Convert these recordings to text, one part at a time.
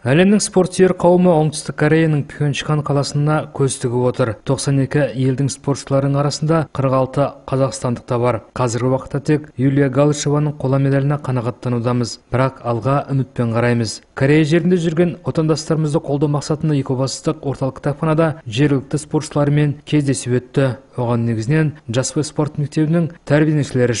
Әлемнің спортсүйер қауымы Оңтүстік Кореяның Пхенчхан қаласына көз тігіп отыр. 92 елдің спортшыларының арасында 46 қазақстандық та бар. Қазіргі уақытта тек Юлия Галышеваның қола медаліне қанағаттанудамыз, бірақ алға үмітпен қараймыз. Корея жерінде жүрген отандастарымызды қолдау мақсатында Екібастұздық орталық кітапханада жергілікті спортшылармен кездесу өтті. Оған негізінен Жаспай спорт мектебінің тәрбиеленушілері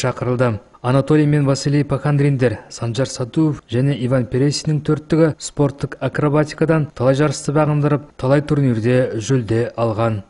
шақырылды. Анатолий мен Василий Пахандриндер, Санжар Сатуов және Иван Пересиннің төрттігі спорттық акробатикадан талай жарысты бағындырып, талай турнирде жүлде алған.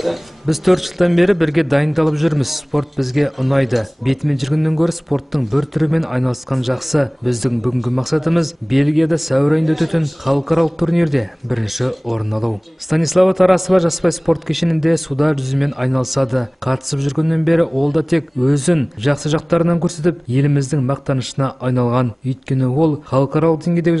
Біз төрт жылдан бері бірге дайындалып жүрміз. Спорт бізге ұнайды. Бетімен жүргеннен гөрі спорттың бір түрімен айналысқан жақсы. Біздің бүгінгі мақсатымыз Бельгияда сәуір айында өтетін халықаралық турнирде бірінші орын алу. Станислава Тарасова жаспай спорт кешенінде суда жүзумен айналысады. Қатысып жүргеннен бері ол да тек өзін жақсы жақтарынан көрсетіп, еліміздің мақтанышына айналған. Өйткені ол халықаралық деңгейдегі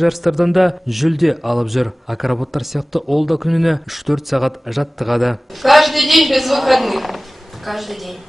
жарыстардан да жүлде алып жүр. Акробаттар сияқты ол да күніне 3-4 сағат жаттығады. Каждый день без выходных. Каждый день.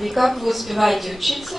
И как вы успеваете учиться?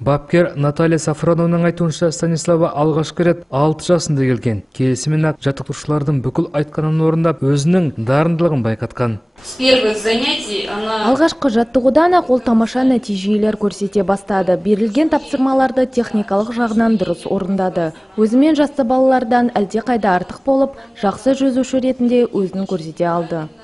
Бапкер Наталья Сафроновның айтуынша Станислава алғашқы рет 6 жасында келген. Келісімен ақ жаттықтырушылардың бүкіл айтқанын орындап, өзінің дарындылығын байқатқан. С первых занятий она... алғашқы жаттығудан ақ ол тамаша нәтижелер көрсете бастады берілген тапсырмаларды техникалық жағынан дұрыс орындады өзімен жасты балалардан әлдеқайда артық болып жақсы жүзуші ретінде өзін көрсете алды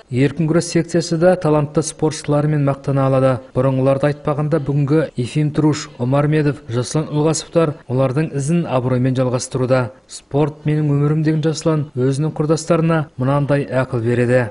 Еркін күрес секциясы да талантты спортшылармен мақтана алады. Бұрынғыларды айтпағанда бүгінгі Ефим Труш, Омар Медов, Жаслан Ұлғасовтар олардың ізін абыроймен жалғастыруда. Спорт менің өмірім деген Жаслан өзінің құрдастарына мынандай ақыл береді.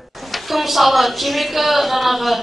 кім мысалы темекі жаңағы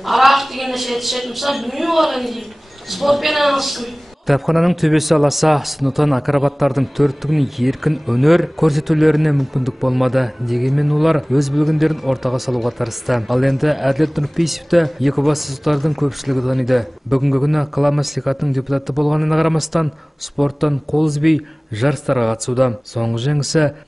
арақ деген нәрсе ішетін болса білмеймін оларға не деймін спортпен айналыстым Кітапхананың төбесі аласа, сондықтан акробаттардың төрттігін еркін өнер көрсетулеріне мүмкіндік болмады. Дегенмен олар өз білгендерін ортаға салуға тырысты. Ал енді Әділет Нұрпейісовті екібастұздықтардың көпшілігі таниды. Бүгінгі күні қала мәслихатының депутаты болғанына қарамастан спорттан қол үзбей жарыстарға қатысуда. Соңғы жеңісі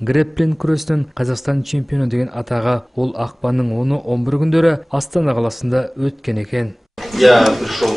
грэпплин күресінен Қазақстан чемпионы деген атаға ол ақпанның 10-11 күндері Астана қаласында өткен екен. Я пришел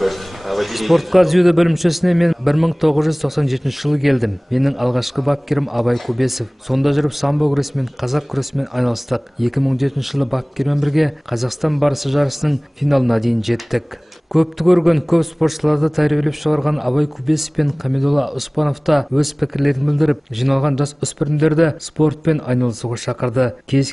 как. Спортқа дзюдо бөлімшесіне мен 1997 жылы келдім. Менің алғашқы бапкерім абай кубесов. Сонда жүріп самбо күресімен қазақ күресімен айналыстық. 2007 жылы бапкермен бірге қазақстан барысы жарысының финалына дейін жеттік. Көпті көрген көп спортшыларды тәрбиелеп шығарған абай кубесов пен хамидолла успанов та өз пікірлерін білдіріп жиналған жас өспірімдерді спортпен айналысуға шақырды. Кез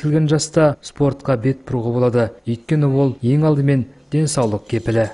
келген жаста спортқа бет бұруға болады. Өйткені ол ең алдымен денсаулық кепілі.